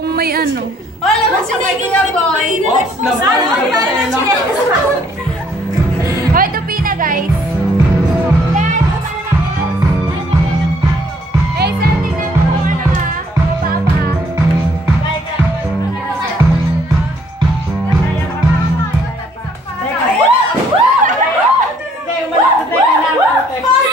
kung may ano. Oh, labas yung nakikita, boy! Ops, labas! Labas! Labas!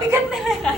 bigat na nila.